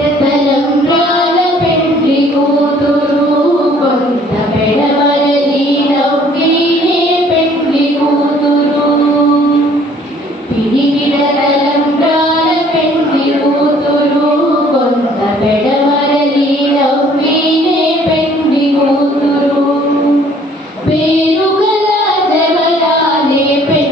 did that.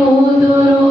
కూతురు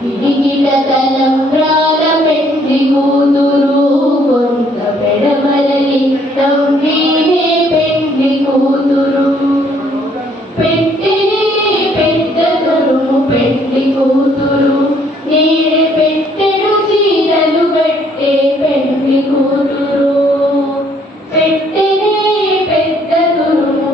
పిడికిట తలంబ్రాల పెంచి కూతురు కొంత పెడమరలి తమ్మినే పెంచి కూతురు పెట్టిని పెద్ద తరుము పెంచి కూతురు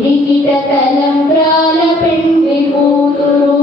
పిలికిట తలంబ్రాల పెండి కూతురు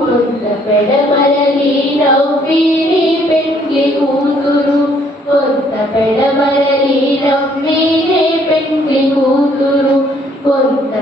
కొంత పెడమరలి నవ్వేరే పెండి కూతురు కొంత పెడమరలి నవ్వేరే పెండి కూతురు కొంత